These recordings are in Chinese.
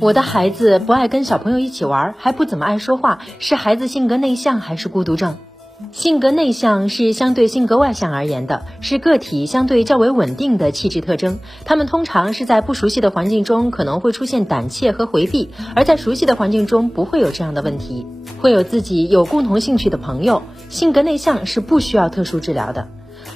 我的孩子不爱跟小朋友一起玩，还不怎么爱说话，是孩子性格内向还是孤独症？性格内向是相对性格外向而言的，是个体相对较为稳定的气质特征。他们通常是在不熟悉的环境中可能会出现胆怯和回避，而在熟悉的环境中不会有这样的问题，会有自己有共同兴趣的朋友。性格内向是不需要特殊治疗的。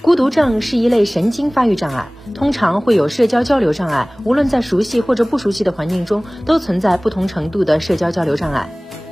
孤独症是一类神经发育障碍，通常会有社交交流障碍，无论在熟悉或者不熟悉的环境中，都存在不同程度的社交交流障碍。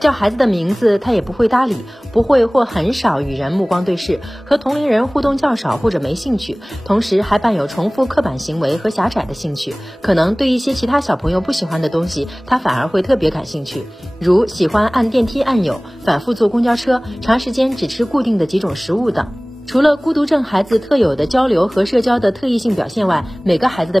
叫孩子的名字，他也不会搭理，不会或很少与人目光对视，和同龄人互动较少或者没兴趣，同时还伴有重复刻板行为和狭窄的兴趣。可能对一些其他小朋友不喜欢的东西，他反而会特别感兴趣，如喜欢按电梯按钮、反复坐公交车、长时间只吃固定的几种食物等。除了孤独症孩子特有的交流和社交的特异性表现外，每个孩子的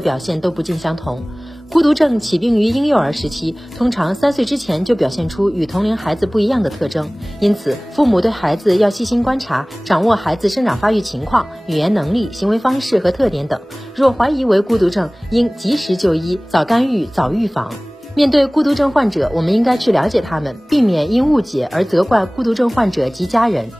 表现都不尽相同。孤独症起病于婴幼儿时期，通常三岁之前就表现出与同龄孩子不一样的特征，因此父母对孩子要细心观察，掌握孩子生长发育情况、语言能力、行为方式和特点等。若怀疑为孤独症，应及时就医，早干预，早预防。面对孤独症患者，我们应该去了解他们，避免因误解而责怪孤独症患者及家人，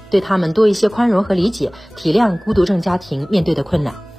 对他们多一些宽容和理解，体谅孤独症家庭面对的困难。